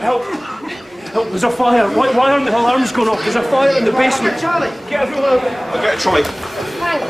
Help! Help, there's a fire. Why, why aren't the alarms going off? There's a fire in the basement. Charlie! Get everyone out. I'll get a trolley. Frank.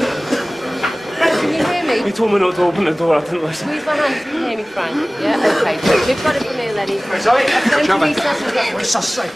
Frank, can you hear me? He told me not to open the door. I didn't listen. Squeeze my hand. Can you hear me, Frank? Yeah, okay. We've got it from here, Lenny. Sorry? Empty recess we've got- Where's Sussex?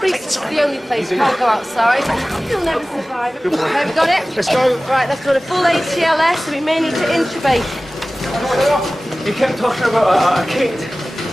Police is the only place you can't go outside. You'll never survive. Okay, we got it? Let's go. Right, let's do a full ACLS, so we may need to intubate. You kept talking about a, a Kate.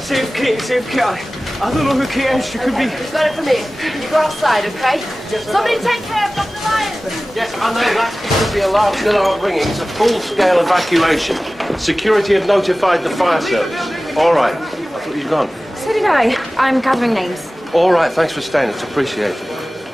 Save Kate, save Kate. I, I don't know who Kate is. She could be. We've got it from here. You go outside, okay? Somebody take care of Dr. Lyons. Yes, I know that. It could be a last minute ringing. It's a full-scale evacuation. Security have notified the fire service. All right. I thought you'd gone. So did I. I'm gathering names. All right, thanks for staying. It's appreciated.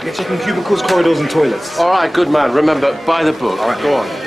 Get checking cubicles, corridors, and toilets. All right, good man. Remember, by the book. All right. Go on.